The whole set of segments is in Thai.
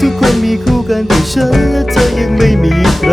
ทุกคนมีคู่กันแต่ฉันและเธอยังไม่มีใคร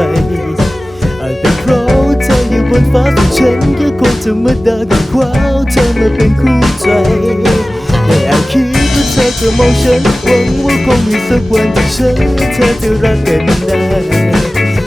อาจเป็นเพราะเธออยู่บนฟ้าส่ฉันแค่คนธรรมดากับคว้าเธอมาเป็นคู่ใจแต่แอบคิดว่าเธอจะมองฉันหวังว่าคงมีสักวันที่ฉันและเธอจะรักกันได้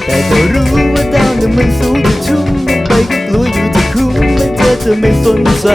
แต่ก็รู้ว่าดาวนั้นมันสูงจะชุ่มลงไปก็กลัวอยู่จะคุ้มและเธอจะไม่สนใจ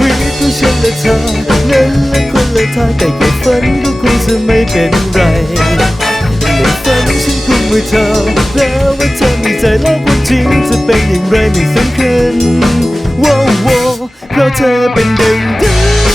วิตของฉันและเธอนั้นและคนละทางแต่แค่ฝันก็คงจะไม่เป็นไรในฝันฉันคุมมือเธอ แล้วว่าเธอมีใจแล้วความจริงจะเป็นอย่างไรไม่สำคัญว้าวเพราะเธอเป็นดังดัง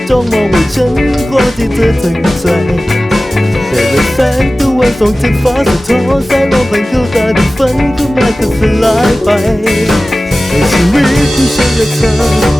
บจ้องมองว่าฉันกลัวที่เธอทั้งใจแต่ละแสงตะวันส่องจากฟ้าสะท้อนแสงลมผ่านเข้าตาดังฝันเข้ามาก็สลายไปในชีวิตของฉันและเธอ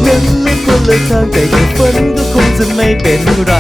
นั้นและคนละทางแต่แค่ฝันก็คงจะไม่เป็นไร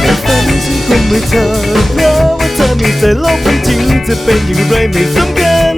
ในฝันฉันคงไม่เธอเพราะว่า มีใจโลกจริงจะเป็นอย่างไรไม่สำคัญ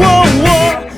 ว้าว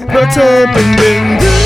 เพราะเธอเป็นหนึ่งเดียว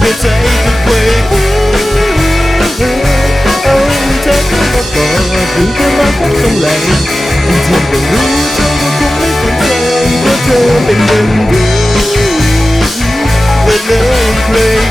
หัวใจก็เควเอาเธอเข้ามาก่อนถึงจะมาพักตรงไหนจริงๆก็รู้เธอก็คงไม่สนใจเพราะเธอเป็นหนึ่งเดียวและ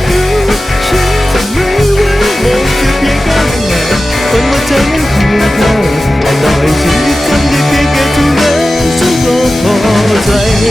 อใจ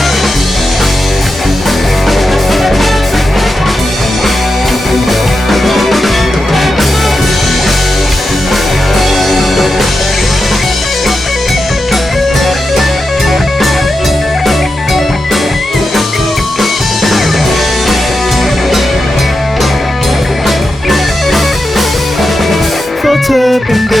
เ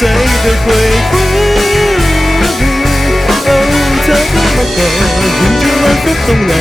ใจเธอเคยพูดเอาเธอเข้ามาก่อนถึงจะมาสักตรงไหน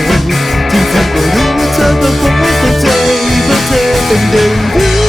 จริงๆก็รู้ว่าเธอก็คงไม่สนใจเพราะเธอเป็นดังเดิม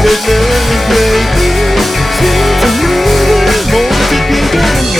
เกิดเลยเคยพูดฉันจะไม่ไหวมองจะเพียงแค่ไหน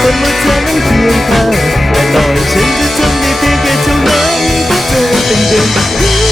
คนว่าเธอนั้นเคียงข้างแต่ต่อฉันจะทำได้เพียงแค่เท่านั้นเพราะเธอเป็นดังเดิม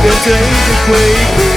เกิดใจจะเคยพูด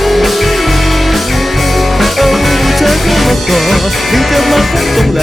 ข้ามาก่อนถึงจะมาพักตรงไหน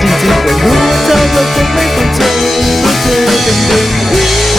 จริงๆก็รู้ว่าเธอก็คงไม่สนใจว่าเธอเป็นหนึ่งเดียว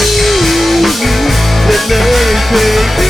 และเลยเคยพู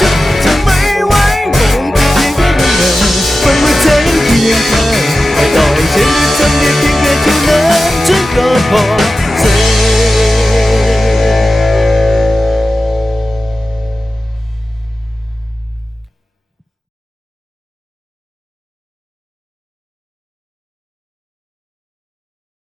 ฉันจะไม่ไหวมองจะเพียงแค่นั้นเองฟังว่าเธอนั้นเคียงข้างแต่ต่อให้ฉันจะทำได้เพียงแค่เท่านั้นฉันก็พอ